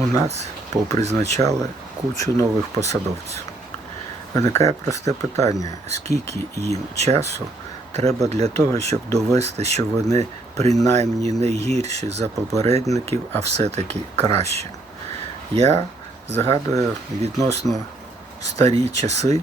У нас попризначали кучу нових посадовців. Виникає просте питання: скільки їм часу треба для того, щоб довести, що вони принаймні не гірші за попередників, а все-таки краще. Я згадую відносно старі часи,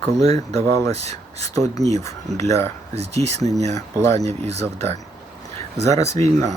коли давалось 100 днів для здійснення планів і завдань. Зараз війна.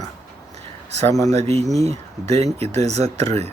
Саме на війні день іде за три.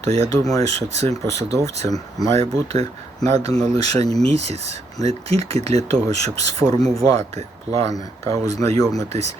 То я думаю, що цим посадовцям має бути надано лише місяць не тільки для того, щоб сформувати плани та ознайомитись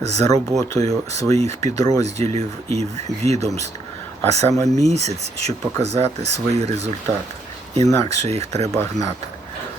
з роботою своїх підрозділів і відомств, а саме місяць, щоб показати свої результати. Інакше їх треба гнати.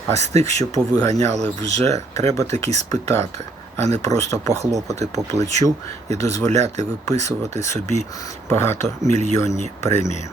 А з тих, що повиганяли вже, треба таки спитати, а не просто похлопати по плечу і дозволяти виписувати собі багатомільйонні премії.